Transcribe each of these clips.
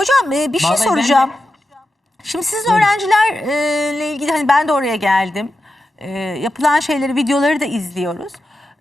Hocam e, bir şey Vallahi ben de- soracağım. Şimdi siz öğrencilerle ilgili hani ben de oraya geldim. E, yapılan şeyleri, videoları da izliyoruz.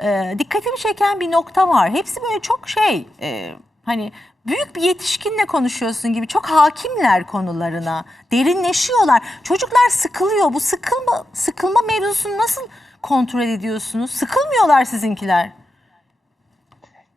E, dikkatimi çeken bir nokta var. Hepsi böyle çok şey, e, hani büyük bir yetişkinle konuşuyorsun gibi çok hakimler konularına, derinleşiyorlar. Çocuklar sıkılıyor. Bu sıkılma sıkılma mevzusunu nasıl kontrol ediyorsunuz? Sıkılmıyorlar sizinkiler.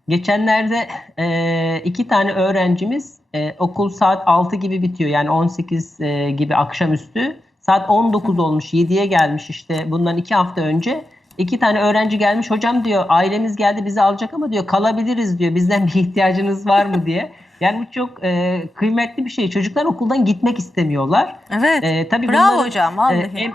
Geçenlerde e, iki tane öğrencimiz e, okul saat 6 gibi bitiyor yani 18 e, gibi akşamüstü. Saat 19 olmuş 7'ye gelmiş işte bundan iki hafta önce. iki tane öğrenci gelmiş hocam diyor ailemiz geldi bizi alacak ama diyor kalabiliriz diyor bizden bir ihtiyacınız var mı diye. Yani bu çok e, kıymetli bir şey. Çocuklar okuldan gitmek istemiyorlar. Evet. E, tabii Bravo bunların, hocam, vallahi. e, en-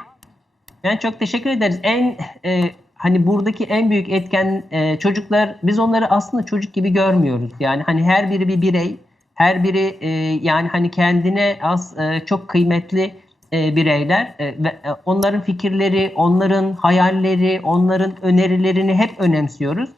yani çok teşekkür ederiz. En e, hani buradaki en büyük etken e, çocuklar biz onları aslında çocuk gibi görmüyoruz. Yani hani her biri bir birey, her biri e, yani hani kendine az e, çok kıymetli e, bireyler E, ve e, onların fikirleri, onların hayalleri, onların önerilerini hep önemsiyoruz.